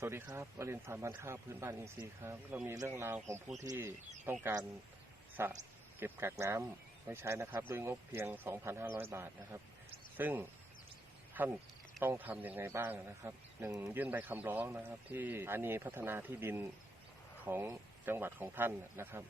สวัสดีครับวรินทร์ฟาร์มบ้านข้าวพื้นบ้านอินทรีย์ครับ เรามีเรื่องราวของผู้ที่ต้องการสระเก็บกักน้ำไว้ใช้นะครับ ด้วยงบเพียง 2,500 บาทนะครับ ซึ่งท่านต้องทำยังไงบ้างนะครับหนึ่งยื่นใบคำร้องนะครับ ที่สถานีพัฒนาที่ดินของจังหวัดของท่านนะครับ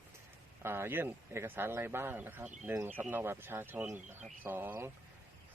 อ่ายื่นเอกสารอะไรบ้างนะครับหนึ่งสำเนาบัตรประชาชนนะครับสอง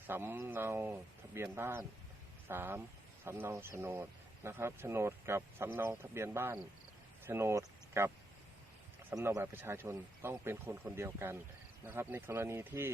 สำเนาทะเบียนบ้านสามสำเนาโฉนด นะครับโฉนดกับสำเนาทะเบียนบ้านโฉนดกับสำเนาบัตรประชาชนต้องเป็นคนคนเดียวกันนะครับ ในกรณีที่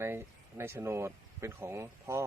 ในในโฉนดเป็นของพ่อ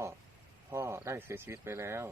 พ่อได้เสียชีวิตไปแล้ว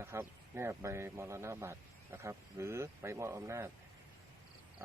นะครับแนบใบมรณบัตรนะครับ หรือใบมอบอำนาจ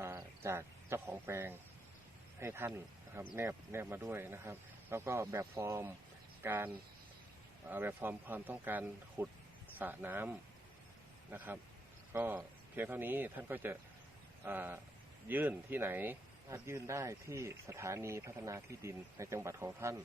าจากเจ้าของแปลงให้ท่านนะครับแนบแนบมาด้วยนะครับ แล้วก็แบบฟอร์มการาแบบฟอร์มความต้องการขุดสระน้ำ นะครับ ก็เพียงเท่านี้ท่านก็จะยื่นที่ไหนถ้ายื่นได้ที่สถานีพัฒนาที่ดินในจังหวัดของท่าน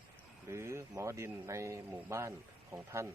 หรือหมอดินในหมู่บ้านของท่าน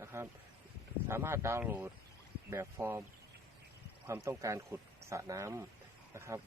นะครับ สามารถดาวน์โหลดแบบฟอร์มความต้องการขุดสระน้ำนะครับ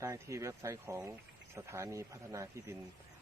ได้ที่เว็บไซต์ของสถานีพัฒนาที่ดิน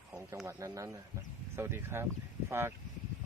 ของจังหวัดนั้นๆนะสวัสดีครับ ฝาก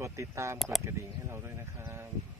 กดติดตามกดกระดิ่งให้เราด้วยนะครับ